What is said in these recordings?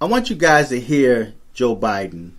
I want you guys to hear Joe Biden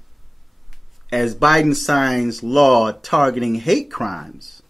as Biden signs law targeting hate crimes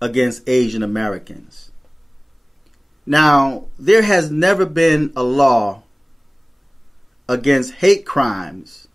against Asian Americans. Now, there has never been a law against hate crimes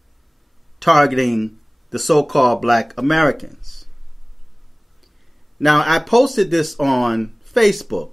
targeting the so called black Americans. Now, I posted this on Facebook.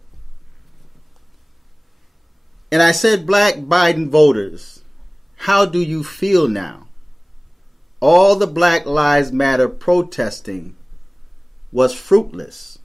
And I said, Black Biden voters, how do you feel now? All the Black Lives Matter protesting was fruitless.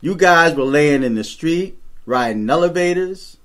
You guys were laying in the street, riding elevators.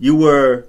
You were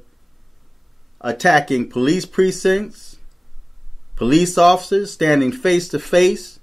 attacking police precincts, police officers standing face to face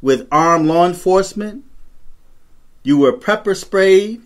with armed law enforcement. You were pepper sprayed,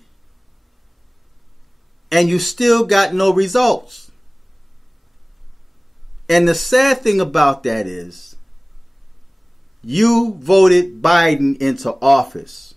and you still got no results. And the sad thing about that is, you voted Biden into office.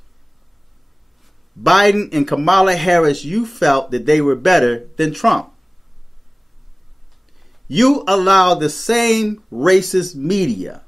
Biden and Kamala Harris, you felt that they were better than Trump you allow the same racist media,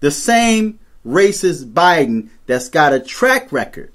the same racist Biden that's got a track record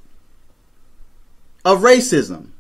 of racism.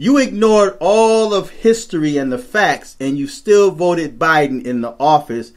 You ignored all of history and the facts, and you still voted Biden in the office,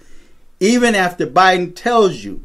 even after Biden tells you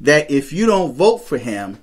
that if you don't vote for him,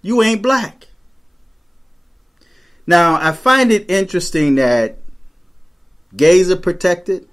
you ain't black. Now, I find it interesting that gays are protected,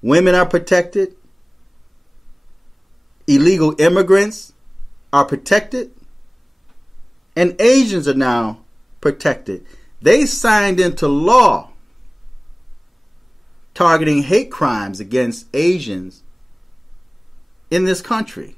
women are protected, illegal immigrants are protected, and Asians are now protected. They signed into law targeting hate crimes against Asians in this country.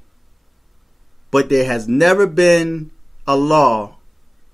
But there has never been a law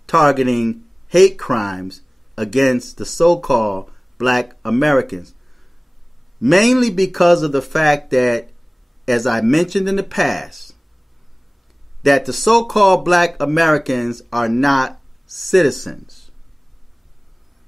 targeting hate crimes against the so called black Americans. Mainly because of the fact that, as I mentioned in the past, that the so called black Americans are not citizens.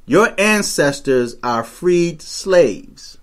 Your ancestors are freed slaves.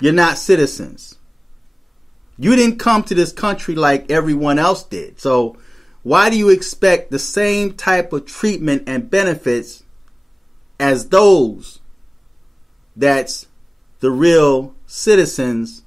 You're not citizens. You didn't come to this country like everyone else did. So why do you expect the same type of treatment and benefits as those that's the real citizens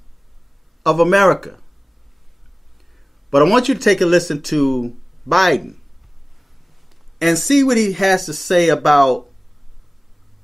of America? But I want you to take a listen to Biden and see what he has to say about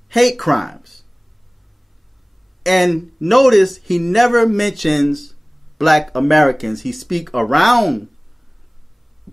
hate crimes. And notice he never mentions black Americans. He speak around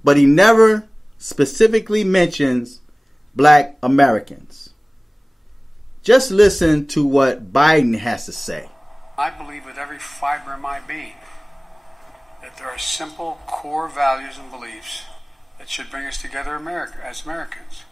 but he never specifically mentions black Americans. Just listen to what Biden has to say. I believe with every fiber of my being there are simple core values and beliefs that should bring us together America, as Americans.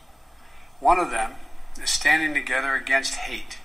One of them is standing together against hate,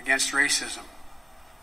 against racism,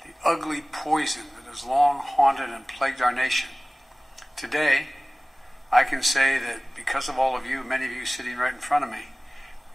the ugly poison that has long haunted and plagued our nation. Today, I can say that because of all of you, many of you sitting right in front of me,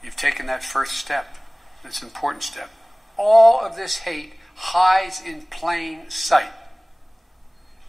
you've taken that first step. It's an important step. All of this hate hides in plain sight.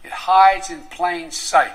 It hides in plain sight.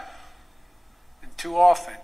And too often,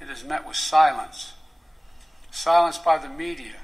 it is met with silence. Silence by the media,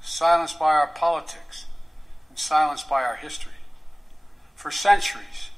silence by our politics, and silence by our history. For centuries,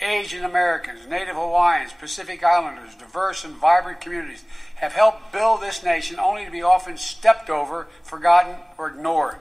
Asian Americans, Native Hawaiians, Pacific Islanders, diverse and vibrant communities have helped build this nation only to be often stepped over, forgotten, or ignored.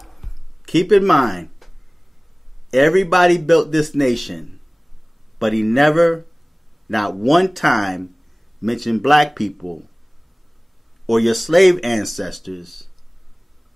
Keep in mind, everybody built this nation, but he never, not one time, mentioned black people or your slave ancestors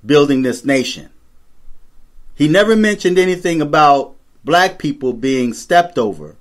building this nation. He never mentioned anything about black people being stepped over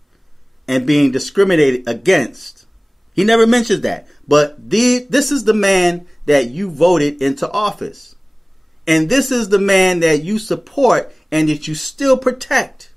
and being discriminated against. He never mentions that. But the, this is the man that you voted into office. And this is the man that you support and that you still protect.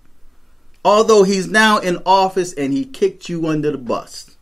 Although he's now in office and he kicked you under the bus.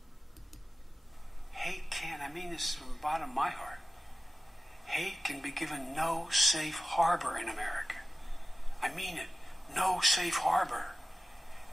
Hate can't I mean this from the bottom of my heart. Hate can be given no safe harbor in America. I mean it. No safe harbor.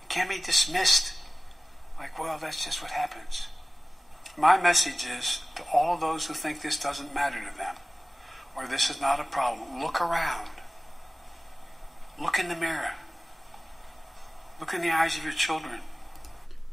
It can't be dismissed like, well, that's just what happens. My message is to all of those who think this doesn't matter to them or this is not a problem, look around. Look in the mirror. Look in the eyes of your children.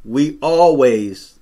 We always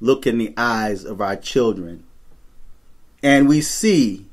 look in the eyes of our children and we see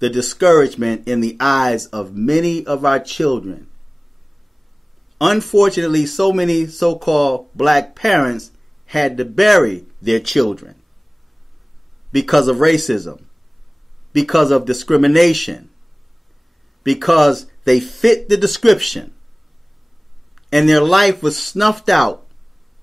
the discouragement in the eyes of many of our children. Unfortunately, so many so called black parents had to bury their children because of racism, because of discrimination, because they fit the description and their life was snuffed out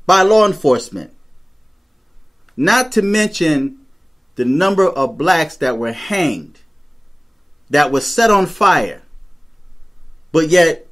by law enforcement. Not to mention the number of blacks that were hanged, that was set on fire. But yet,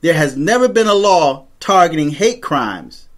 there has never been a law targeting hate crimes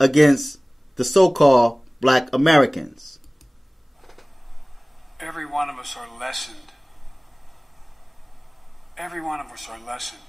against the so called black Americans. Every one of us are lessened. Every one of us are lessened.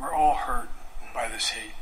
We're all hurt by this hate.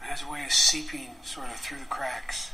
It has a way of seeping sort of through the cracks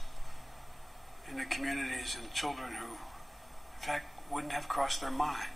into communities and children who, in fact, wouldn't have crossed their mind.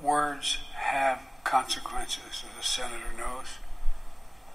Words have consequences, as the senator knows.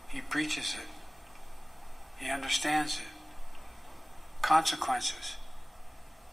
He preaches it. He understands it. Consequences.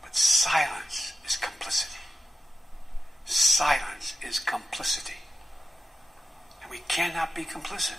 But silence is complicity. Silence is complicity. We cannot be complicit.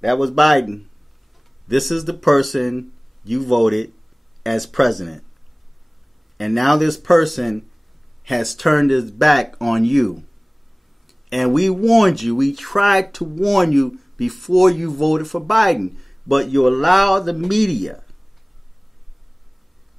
That was Biden. This is the person you voted as president. And now this person has turned his back on you. And we warned you, we tried to warn you before you voted for Biden, but you allow the media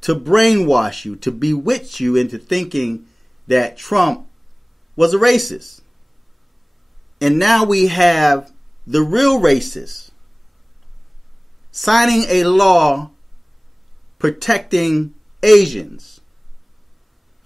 to brainwash you, to bewitch you into thinking that Trump was a racist. And now we have the real racists signing a law protecting Asians,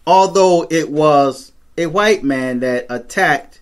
although it was a white man that attacked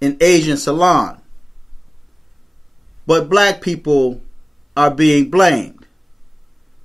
an Asian salon. But black people are being blamed.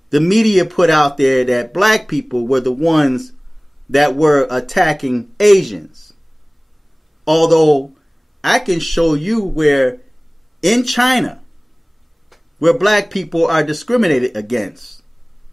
The media put out there that black people were the ones that were attacking Asians. Although I can show you where in China, where black people are discriminated against,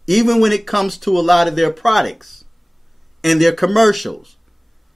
even when it comes to a lot of their products and their commercials.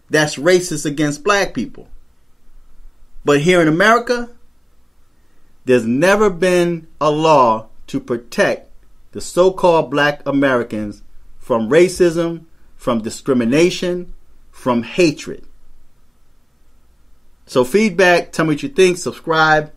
That's racist against black people. But here in America, there's never been a law to protect the so called black Americans from racism, from discrimination, from hatred. So, feedback, tell me what you think, subscribe,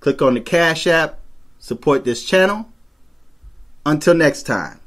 click on the Cash App, support this channel. Until next time,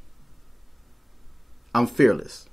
I'm fearless.